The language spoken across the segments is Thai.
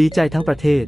ดีใจทั้งประเทศ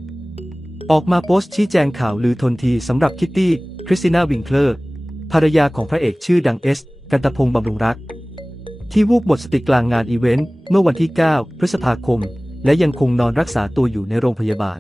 ออกมาโพสต์ชี้แจงข่าวลือทันทีสำหรับคิตตี้ คริสติน่าวิงเคลอร์ภรรยาของพระเอกชื่อดังเอส กันตพงษ์บำรุงรัก ที่วูบหมดสติกลางงานอีเวนต์เมื่อวันที่ 9 พฤษภาคม และยังคงนอนรักษาตัวอยู่ในโรงพยาบาล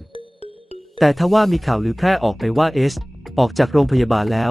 แต่ทว่ามีข่าวลือแพร่ออกไปว่าเอส ออกจากโรงพยาบาลแล้ว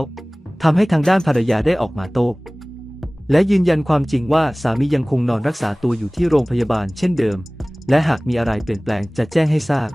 ทำให้ทางด้านภรรยาได้ออกมาโต้และยืนยันความจริงว่าสามียังคงนอนรักษาตัวอยู่ที่โรงพยาบาลเช่นเดิม และหากมีอะไรเปลี่ยนแปลงจะแจ้งให้ทราบ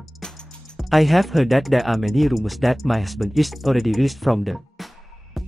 I have heard that there are many rumors that my husband is already released from the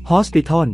hospital.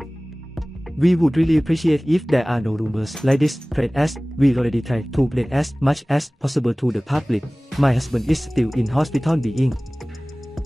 We would really appreciate if there are no rumors like this spread as we already try to play as much as possible to the public. My husband is still in hospital being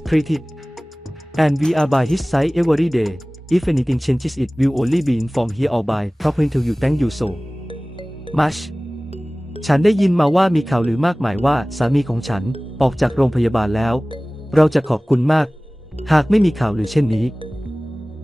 treated. And we are by his side every day. If anything changes it will only be informed here or by proper interview. Thank you so much. ฉันได้ยินมาว่ามีข่าวลือมากมายว่าสามีของฉันออกจากโรงพยาบาลแล้ว เราจะขอบคุณมาก หากไม่มีข่าวลือเช่นนี้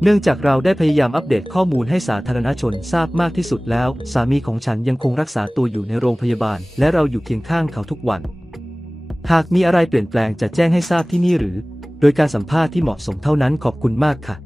เนื่องจากเราได้พยายามอัปเดตข้อมูลให้สาธารณชนทราบมากที่สุดแล้ว สามีของฉันยังคงรักษาตัวอยู่ในโรงพยาบาล และเราอยู่เคียงข้างเขาทุกวัน หากมีอะไรเปลี่ยนแปลงจะแจ้งให้ทราบที่นี่หรือ โดยการสัมภาษณ์ที่เหมาะสมเท่านั้นขอบคุณมากค่ะ